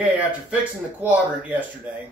Okay, after fixing the quadrant yesterday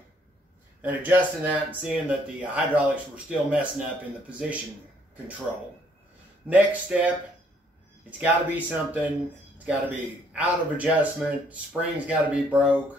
and adjusting that and seeing that the hydraulics were still messing up in the position control, next step, it's got to be something, it's got to be out of adjustment, spring's got to be broke,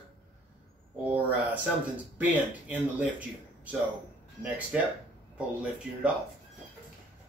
or uh, something's bent in the lift unit. So, next step, pull the lift unit off.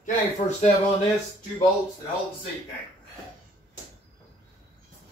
Okay, first step on this, two bolts that hold the seat down.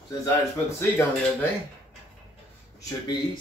Since I just put the seat on the other day, should be.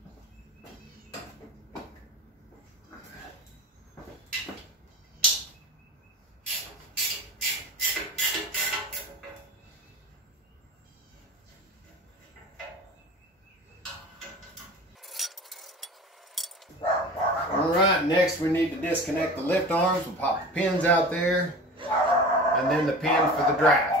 All right, next we need to disconnect the lift arms. We'll pop the pins out there and then the pin for the draft.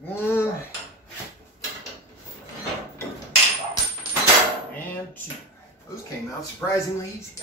One and two. Those came out surprisingly easy.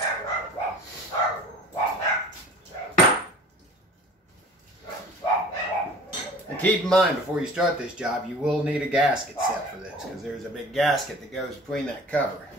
And keep in mind, before you start this job, you will need a gasket set for this because there's a big gasket that goes between that cover.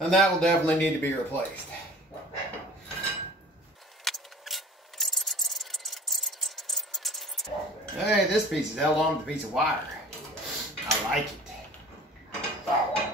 And that will definitely need to be replaced. Hey, this piece is held on with a piece of wire. I like it.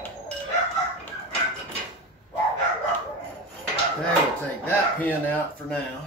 Okay, we'll take that pin out for now.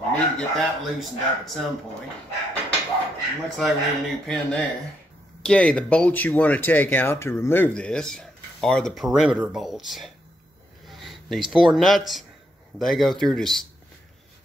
We need to get that loosened up at some point. Looks like we need a new pin there. Okay, the bolts you want to take out to remove this are the perimeter bolts. These four nuts, they go through this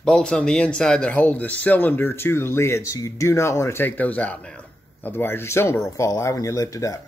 bolts on the inside that hold the cylinder to the lid, so you do not want to take those out now. Otherwise your cylinder will fall out when you lift it up.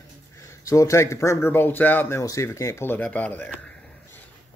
So we'll take the perimeter bolts out and then we'll see if we can't pull it up out of there.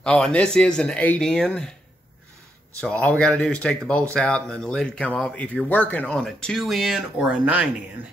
Oh, and this is an 8N. So all we got to do is take the bolts out and then the lid come off. If you're working on a 2N or a 9N,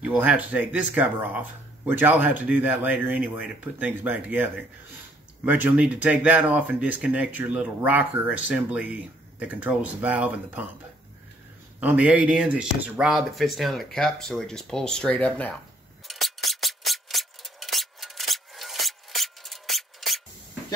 you will have to take this cover off, which I'll have to do that later anyway to put things back together. But you'll need to take that off and disconnect your little rocker assembly that controls the valve and the pump. On the 8Ns, it's just a rod that fits down in a cup, so it just pulls straight up and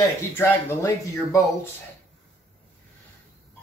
Okay, keep track of the length of your bolts.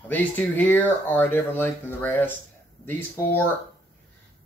These two here are a different length than the rest. These four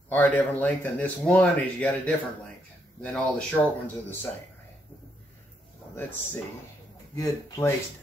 are a different length, and this one is you got a different length. Then all the short ones are the same. Let's see. Good place to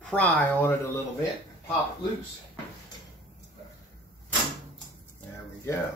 pry on it a little bit. Pop it loose. There we go.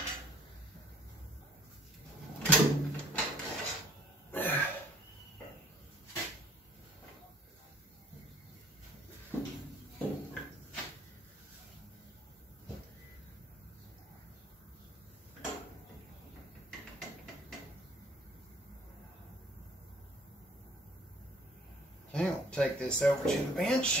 Okay, we'll take this over to the bench.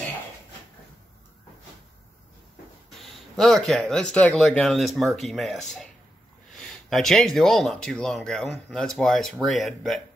Okay, let's take a look down in this murky mess. I changed the oil not too long ago, that's why it's red, but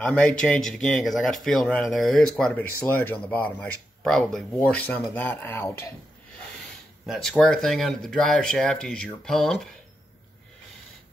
I may change it again because I got the feeling around in there. There is quite a bit of sludge on the bottom. I should probably wash some of that out. That square thing under the drive shaft is your pump.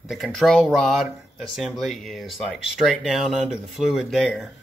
The control rod assembly is like straight down under the fluid there.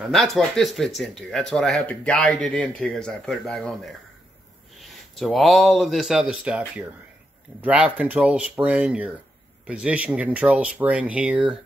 And that's what this fits into. That's what I have to guide it into as I put it back on there. So all of this other stuff, your drive control spring, your position control spring here,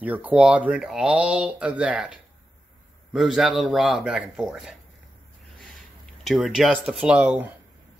your quadrant, all of that moves that little rod back and forth to adjust the flow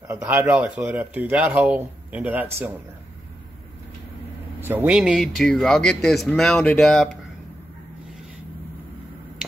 of the hydraulic fluid up through that hole into that cylinder. So we need to, I'll get this mounted up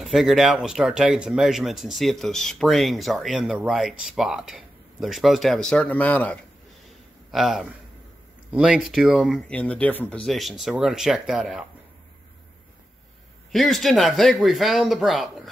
figure it out we'll start taking some measurements and see if those springs are in the right spot. They're supposed to have a certain amount of um, length to them in the different positions. So we're going to check that out. Houston, I think we found the problem.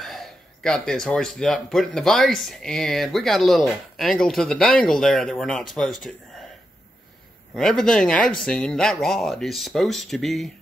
Got this hoisted up and put it in the vise, and we got a little angle to the dangle there that we're not supposed to. From everything I've seen, that rod is supposed to be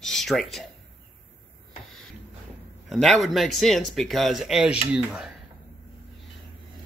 straight. And that would make sense because as you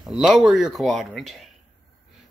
lower your quadrant.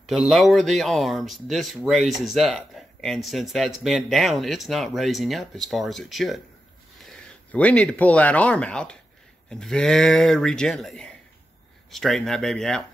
To lower the arms, this raises up. And since that's bent down, it's not raising up as far as it should. So we need to pull that arm out and very gently straighten that baby out.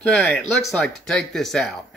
Okay, it looks like to take this out,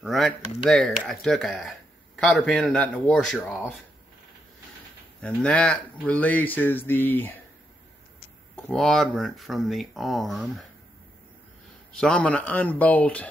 right there, I took a cotter pin and nut and a washer off. And that releases the quadrant from the arm. So I'm going to unbolt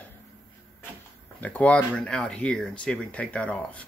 the quadrant out here and see if we can take that off.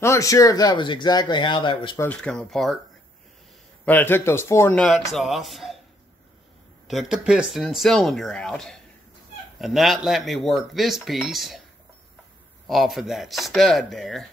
Not sure if that was exactly how that was supposed to come apart. But I took those four nuts off, took the piston and cylinder out, and that let me work this piece off of that stud there.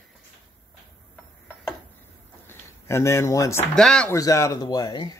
And then once that was out of the way,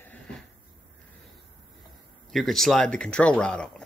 you could slide the control rod on.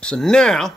So now,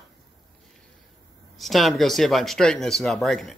it's time to go see if I can straighten this without breaking it.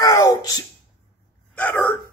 Ouch! That hurt.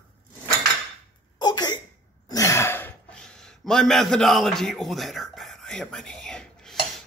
Okay. My methodology, oh, that hurt bad. I hit my knee.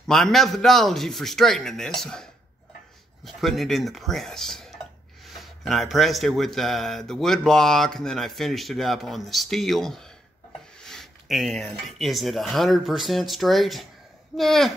My methodology for straightening this was putting it in the press. And I pressed it with uh, the wood block and then I finished it up on the steel. And is it 100% straight? Nah.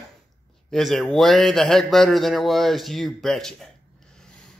Is it way the heck better than it was? You betcha.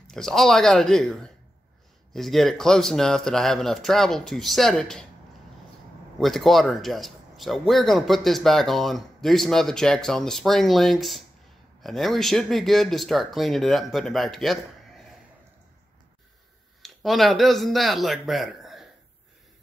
Because all I got to do is get it close enough that I have enough travel to set it with the quadrant adjustment. So we're going to put this back on, do some other checks on the spring links, and then we should be good to start cleaning it up and putting it back together. Well, now, doesn't that look better?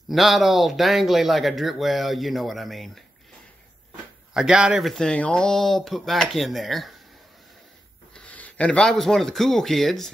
Not all dangly like a drip. Well, you know what I mean. I got everything all put back in there. And if I was one of the cool kids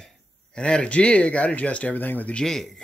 and had a jig, I'd adjust everything with a jig.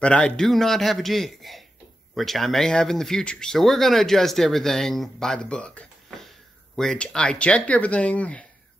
But I do not have a jig, which I may have in the future. So we're going to adjust everything by the book, which I checked everything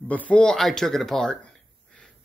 before I took it apart,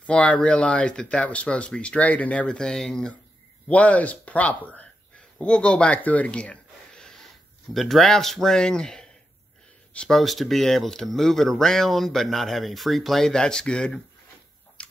before I realized that that was supposed to be straight and everything was proper. But we'll go back through it again. The draft spring supposed to be able to move it around but not have any free play. That's good.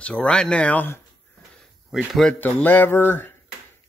So right now, we put the lever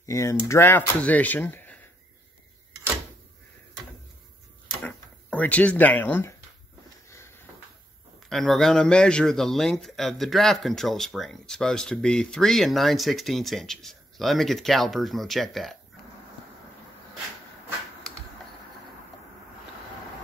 in draft position, which is down. And we're going to measure the length of the draft control spring. It's supposed to be 3 and 9 16 inches. So let me get the calipers and we'll check that.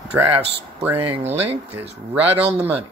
Draft spring length is right on the money.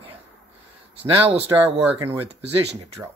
So now we'll start working with the position control.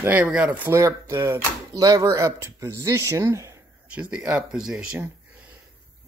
Then we got to flip the lever up to position, which is the up position.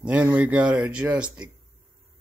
Then we've got to adjust the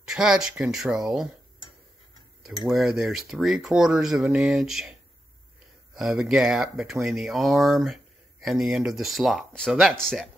touch control to where there's three quarters of an inch of a gap between the arm and the end of the slot. So that's set.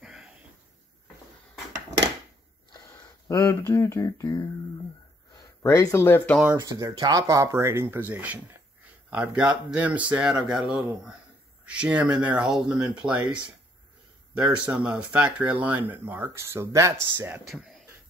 Raise the lift arms to their top operating position. I've got them set. I've got a little shim in there holding them in place. There's some uh, factory alignment marks. So that's set.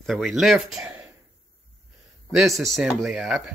So we lift this assembly up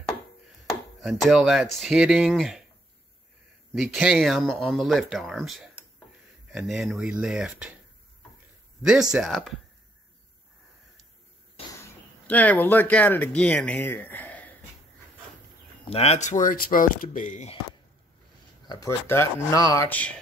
until that's hitting the cam on the lift arms. And then we lift this up Okay, we'll look at it again here. That's where it's supposed to be. I put that notch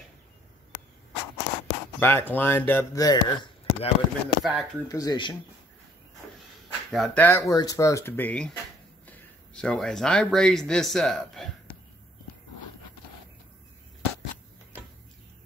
back lined up there. That would have been the factory position. Got that where it's supposed to be. So as I raise this up,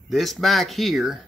this back here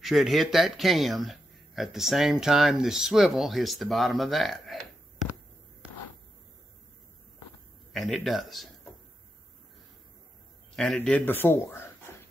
should hit that cam at the same time the swivel hits the bottom of that. And it does. And it did before.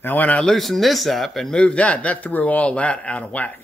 Now when I loosen this up and move that, that threw all that out of whack.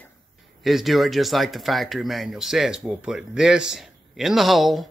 Is do it just like the factory manual says. We'll put this in the hole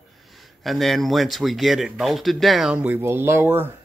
and then once we get it bolted down, we will lower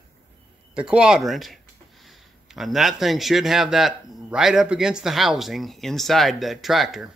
the quadrant And that thing should have that right up against the housing inside the tractor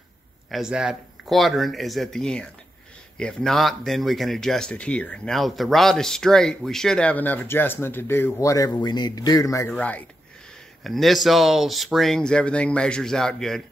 as that quadrant is at the end. If not, then we can adjust it here. Now that the rod is straight, we should have enough adjustment to do whatever we need to do to make it right. And this all springs, everything measures out good.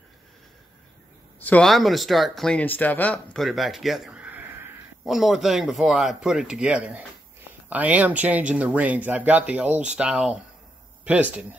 So I'm going to start cleaning stuff up and put it back together. One more thing before I put it together. I am changing the rings. I've got the old style piston.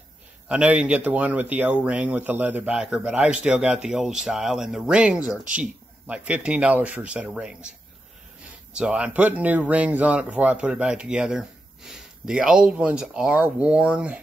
I know you can get the one with the O-ring with the leather backer, but I've still got the old style, and the rings are cheap, like $15 for a set of rings. So I'm putting new rings on it before I put it back together. The old ones are worn.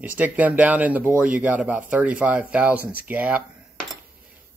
You stick them down in the bore, you got about 35 thousandths gap.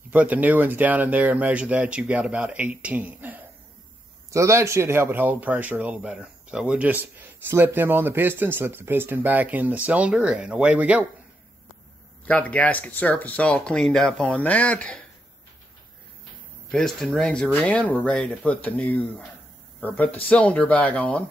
You put the new ones down in there and measure that, you've got about 18. So that should help it hold pressure a little better. So we'll just slip them on the piston, slip the piston back in the cylinder, and away we go. Got the gasket surface all cleaned up on that. Piston rings are in. We're ready to put the new, or put the cylinder back on.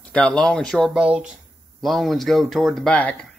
It's got long and short bolts. Long ones go toward the back.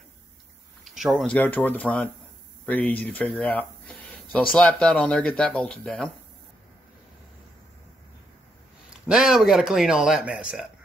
Short ones go toward the front. Pretty easy to figure out. So I'll slap that on there, get that bolted down. Now we got to clean all that mess up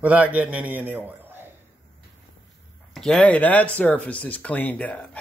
without getting any in the oil. Okay, that surface is cleaned up.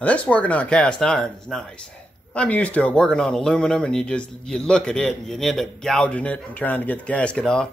Now this working on cast iron is nice. I'm used to it working on aluminum and you just you look at it and you end up gouging it and trying to get the gasket off.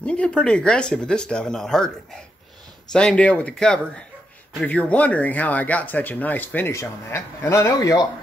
You can get pretty aggressive with this stuff and not hurt it. Same deal with the cover. But if you're wondering how I got such a nice finish on that, and I know you are,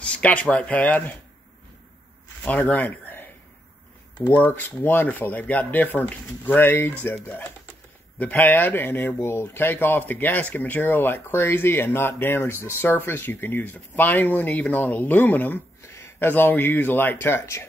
Scotch-Brite pad on a grinder. Works wonderful. They've got different grades of the, the pad and it will take off the gasket material like crazy and not damage the surface. You can use the fine one even on aluminum as long as you use a light touch.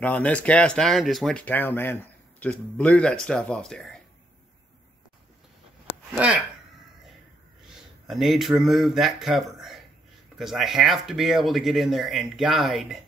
But on this cast iron, just went to town, man. Just blew that stuff off there. Now, I need to remove that cover because I have to be able to get in there and guide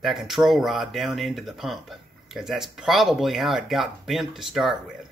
that control rod down into the pump because that's probably how it got bent to start with.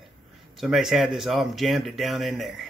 Somebody's had this oh, off and jammed it down in there.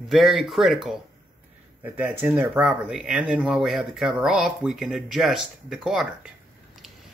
Very critical that that's in there properly. And then while we have the cover off, we can adjust the quadrant.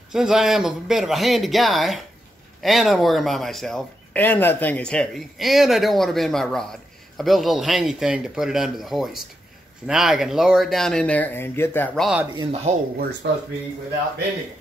Since I am a bit of a handy guy, and I'm working by myself, and that thing is heavy, and I don't want to bend my rod, I built a little hangy thing to put it under the hoist. So now I can lower it down in there and get that rod in the hole where it's supposed to be without bending it.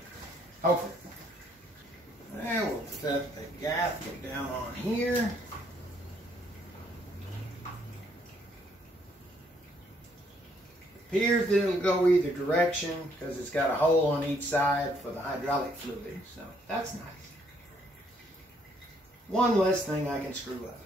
Hopefully. Now we'll set the gasket down on here. Appears that it'll go either direction because it's got a hole on each side for the hydraulic fluid. So that's nice. One less thing I can screw up.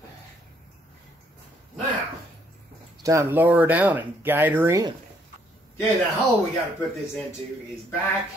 Now, it's time to lower her down and guide her in. Okay, the hole we got to put this into is back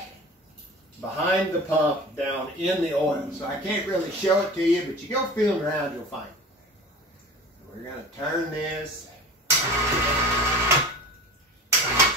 behind the pump down in the oil. So I can't really show it to you, but you go feeling around, you'll find it. We're going to turn this.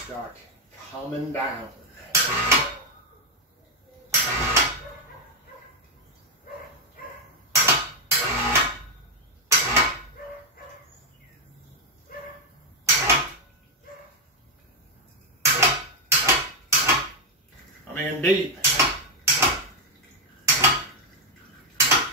Start coming down. I'm deep.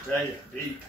Tell you, deep.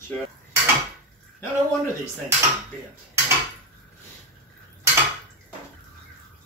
Sure. Now, no wonder these things are bent.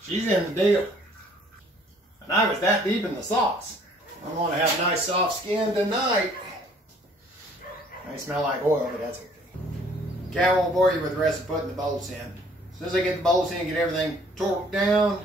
She's in the deal. And I was that deep in the sauce. I want to have nice soft skin tonight. May smell like oil, but that's okay. Okay, I won't bore you with the rest of putting the bolts in. As soon as I get the bolts in, get everything torqued down,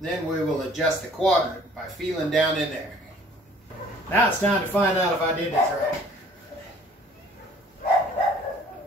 then we will adjust the quadrant by feeling down in there. Now it's time to find out if I did this right.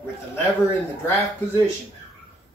With the lever in the draft position,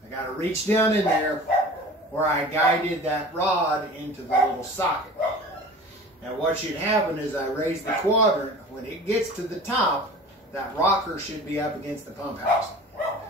I got to reach down in there where I guided that rod into the little socket. Now what should happen is I raise the quadrant. When it gets to the top, that rocker should be up against the pump house.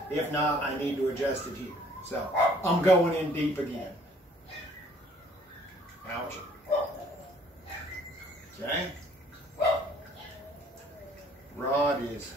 If not, I need to adjust it here. So I'm going in deep again. Ouch. Okay. Rod is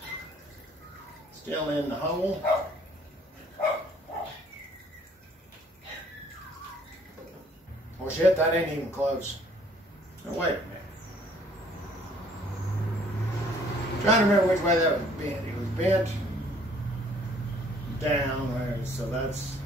still in the hole. Well, shit, that ain't even close. Now, wait a minute. I'm trying to remember which way that was bent. It was bent down so that's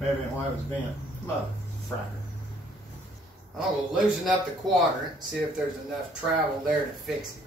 maybe why it was bent. Motherfucker. I will loosen up the quadrant, see if there's enough travel there to fix it.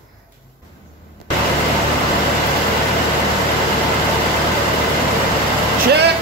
Check.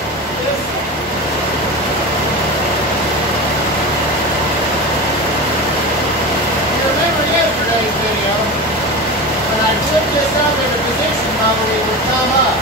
You remember yesterday's video when I tipped this up into position mode, it would come up.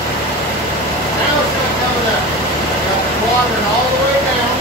Now it's not coming up. I got the quadrant all the way down.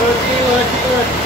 Looky, looky, looky.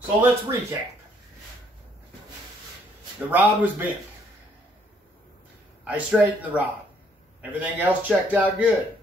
So let's recap. The rod was bent. I straightened the rod. Everything else checked out good.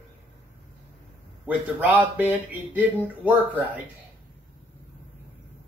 With the rod bent, it didn't work right.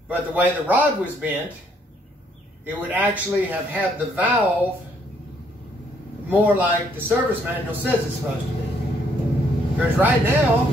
But the way the rod was bent, it would actually have had the valve more like the service manual says it's supposed to be. Because right now,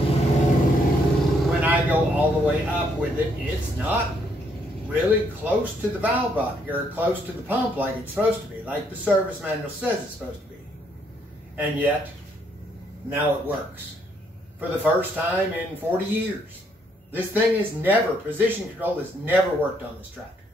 when I go all the way up with it, it's not really close to the valve body or close to the pump like it's supposed to be, like the service manual says it's supposed to be. And yet, now it works. For the first time in 40 years. This thing is never, position control has never worked on this tractor.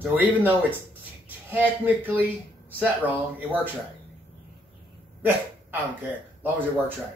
So even though it's technically set wrong, it works right. Yeah, I don't care, as long as it works right.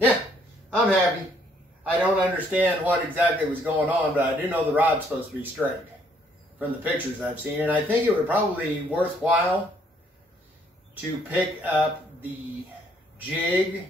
Yeah, I'm happy. I don't understand what exactly was going on, but I do know the rod's supposed to be straight from the pictures I've seen. And I think it would probably be worthwhile to pick up the jig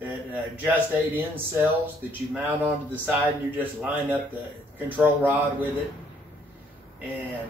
that uh, Just 8 in sells that you mount onto the side and you just line up the control rod with it. And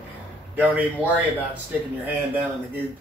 don't even worry about sticking your hand down in the goop.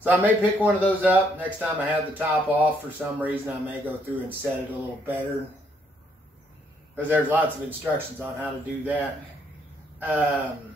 So I may pick one of those up. Next time I have the top off for some reason, I may go through and set it a little better. Because there's lots of instructions on how to do that. Um,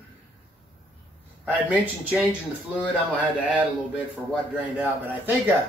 I had mentioned changing the fluid. I'm going to have to add a little bit for what drained out. But I think I,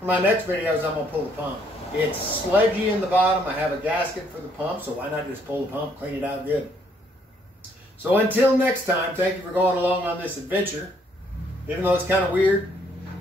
for my next videos, I'm going to pull the pump. It's sludgy in the bottom. I have a gasket for the pump, so why not just pull the pump, clean it out good. So until next time, thank you for going along on this adventure. Even though it's kind of weird,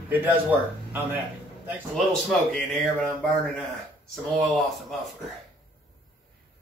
it does work. I'm happy. Thanks. A little smoky in here, but I'm burning uh, some oil off the muffler.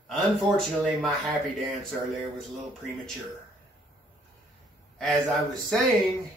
Unfortunately, my happy dance earlier was a little premature. As I was saying,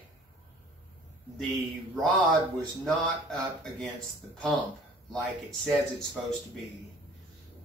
the rod was not up against the pump like it says it's supposed to be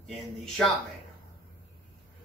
in the shop manual.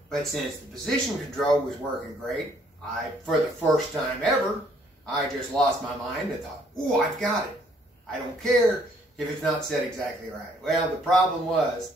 But since the position control was working great, I, for the first time ever, I just lost my mind and thought, oh, I've got it. I don't care if it's not set exactly right. Well, the problem was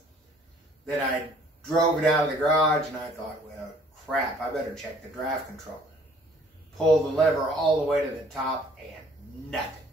that I drove it out of the garage and I thought, well, crap, I better check the draft controller. Pull the lever all the way to the top and nothing.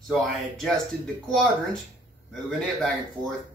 So I adjusted the quadrant, moving it back and forth,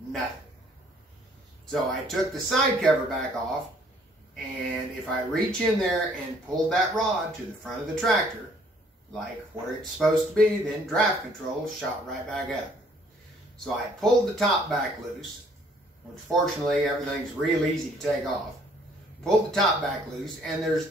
nothing. So I took the side cover back off and if I reach in there and pull that rod to the front of the tractor, like where it's supposed to be, then draft control shot right back up. So I pulled the top back loose, which fortunately everything's real easy to take off. Pulled the top back loose, and there's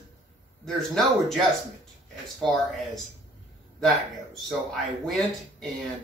there's no adjustment as far as that goes. So I went and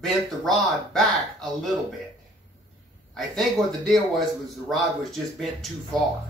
bent the rod back a little bit. I think what the deal was was the rod was just bent too far.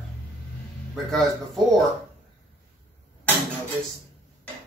because before, you know, this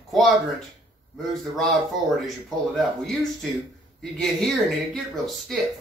quadrant moves the rod forward as you pull it up. We used to, you'd get here and it'd get real stiff.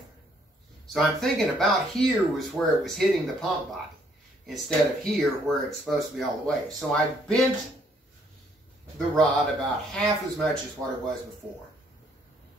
So I'm thinking about here was where it was hitting the pump body instead of here where it's supposed to be all the way. So I bent the rod about half as much as what it was before.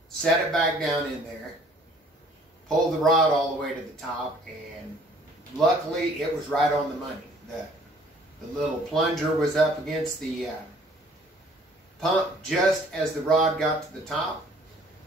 Set it back down in there, pulled the rod all the way to the top, and luckily it was right on the money. The, the little plunger was up against the uh, pump just as the rod got to the top.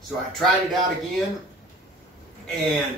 So I tried it out again, and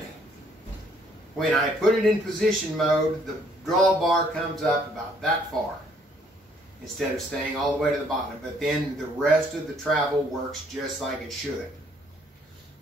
when I put it in position mode, the drawbar comes up about that far instead of staying all the way to the bottom. But then the rest of the travel works just like it should.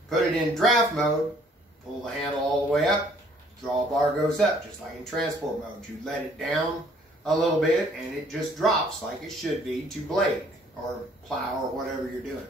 Put it in draft mode, pull the handle all the way up, drawbar goes up, just like in transport mode. You let it down a little bit and it just drops like it should be to blade or plow or whatever you're doing.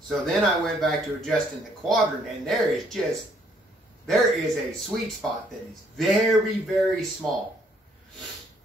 So then I went back to adjusting the quadrant and there is just, there is a sweet spot that is very, very small.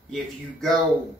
If you go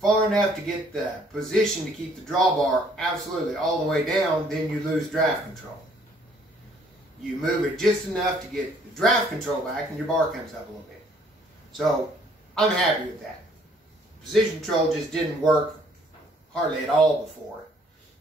far enough to get the position to keep the drawbar absolutely all the way down, then you lose draft control. You move it just enough to get the draft control back and your bar comes up a little bit. So I'm happy with that. Position control just didn't work hardly at all before.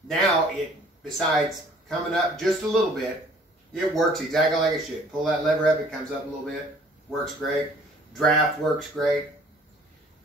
Now it, besides coming up just a little bit, it works exactly like it should. Pull that lever up, it comes up a little bit, works great. Draft works great.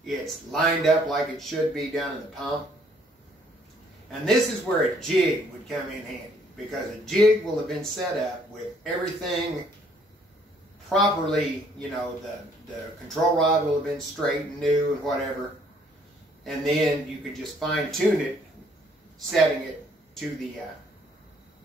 It's lined up like it should be down in the pump. And this is where a jig would come in handy because a jig will have been set up with everything properly, you know, the, the control rod will have been straight and new and whatever. And then you could just fine tune it, setting it to the, uh,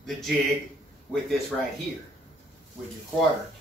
the jig with this right here, with your quadrant.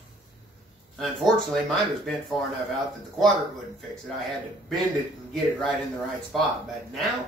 Unfortunately, mine was bent far enough out that the quadrant wouldn't fix it. I had to bend it and get it right in the right spot. But now,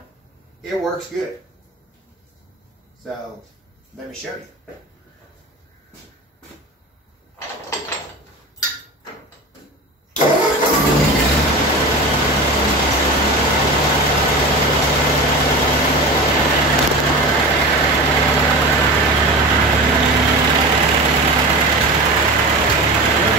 it works good. So, let me show you.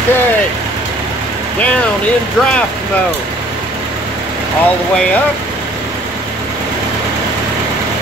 Okay, in draft mode. All the way up.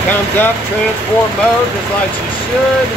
Comes up, transport mode, just like you should.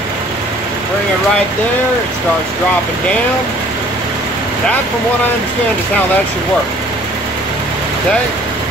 Bring it right there, it starts dropping down. That, from what I understand, is how that should work. Okay,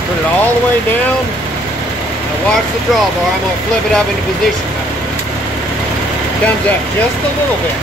put it all the way down. Now watch the drawbar, I'm gonna flip it up into position. Comes up just a little bit.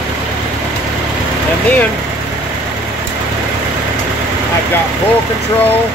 And then I've got full control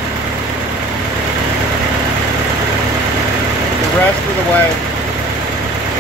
the rest of the way,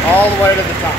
all the way to the top.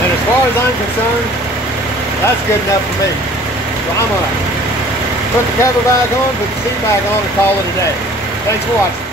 And as far as I'm concerned, that's good enough for me. So I'm gonna put the cover back on, put the seat back on, and call it a day. Thanks for watching.